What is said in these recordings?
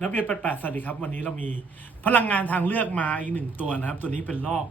นักเรียนแปดสวัสดีครับ วันนี้เรามีพลังงานทางเลือกมาอีกหนึ่งตัวนะครับ ตัวนี้เป็นลอก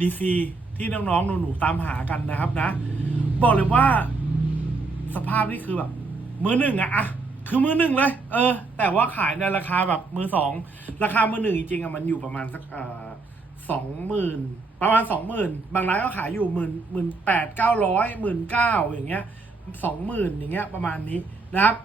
DC ที่น้องๆหนูๆตามหากันนะครับนะ บอกเลยว่าสภาพนี่คือแบบ มือหนึ่งอะอะคือมือหนึ่งเลย เออ แต่ว่าขายในราคาแบบมือสองราคามือหนึ่งจริงๆอะมันอยู่ประมาณสักสองหมื่นประมาณสองหมื่นบางร้านก็ขายอยู่หมื่นหมื่นแปดเก้าร้อยหมื่นเก้าอย่างเงี้ยสองหมื่นอย่างเงี้ยประมาณนี้นะครับ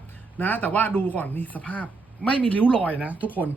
นะ แต่ว่าดูก่อนนี่สภาพ ไม่มีริ้วรอยนะ ทุกคน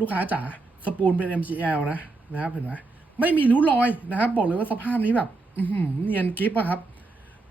ลูกค้าจ๋าสปูนเป็น MGL นะนะครับเห็นไหมไม่มีริ้วรอยนะครับ บอกเลยว่าสภาพนี้แบบเนียนกิฟอะครับ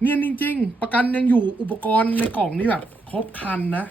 เนียนจริง ๆ ประกันยังอยู่อุปกรณ์ในกล่องนี่แบบ ครบคันนะ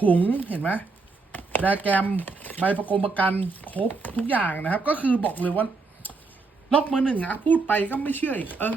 ถุงเห็นไหมไดแกรมใบประกงประกันครบทุกอย่างนะครับ ก็คือบอกเลยว่าลอกมือหนึ่งอะพูดไปก็ไม่เชื่ออีกเออ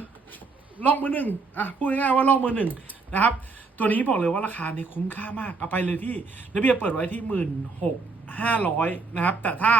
ลอกมือหนึ่งอะพูดง่ายๆว่าลอกมือหนึ่งนะครับ ตัวนี้บอกเลยว่าราคาเนี่ยคุ้มค่ามาก เอาไปเลยที่ระเบียบเปิดไว้ที่หมื่นหกห้าร้อยนะครับ แต่ถ้า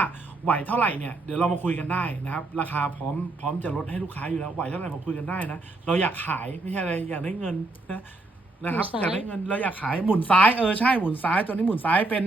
ไหวเท่าไหร่เนี่ยเดี๋ยวเรามาคุยกันได้นะครับ ราคาพร้อมพร้อมจะลดให้ลูกค้าอยู่แล้วไหวเท่าไหร่มาคุยกันได้นะ เราอยากขายไม่ใช่อะไรอยากได้เงินนะนะครับหมุนซ้ายอยากได้เงินเราอยากขายหมุนซ้ายเออใช่หมุนซ้ายตัวนี้หมุนซ้ายเป็น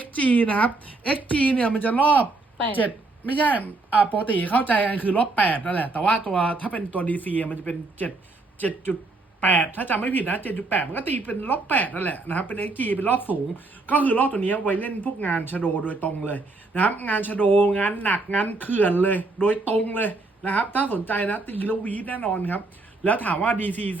XG นะครับ XG เนี่ยมันจะรอบแปดเจ็ดไม่ใช่อ่าปกติเข้าใจกันคือรอบแปดนั่นแหละ แต่ว่าตัวถ้าเป็นตัว DC อะมันจะเป็นเจ็ดเจ็ดจุด แปดถ้าจำไม่ผิดนะเจ็ดจุดแปดมันก็ตีเป็นรอบแปดนั่นแหละนะครับ เป็น XG เป็นรอบสูง ก็คือรอบตัวนี้ไว้เล่นพวกงานชโดโดยตรงเลยนะครับ งานชโดงานหนักงานเขื่อนเลย โดยตรงเลยนะครับ ถ้าสนใจนะตีแล้ววีดแน่นอนครับ แล้วถามว่า DC ส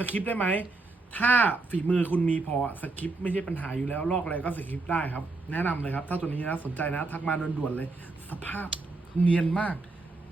คริปได้ไหม ถ้าฝีมือคุณมีพอสคริปไม่ใช่ปัญหาอยู่แล้ว ลอกอะไรก็สคริปได้ครับ แนะนำเลยครับ ถ้าตัวนี้นะสนใจนะทักมาด่วนๆเลย สภาพเนียนมาก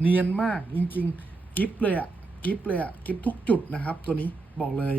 เนียนมากจริงๆกิฟเลยอะ กิฟเลยอะกิฟทุกจุดนะครับ ตัวนี้บอกเลย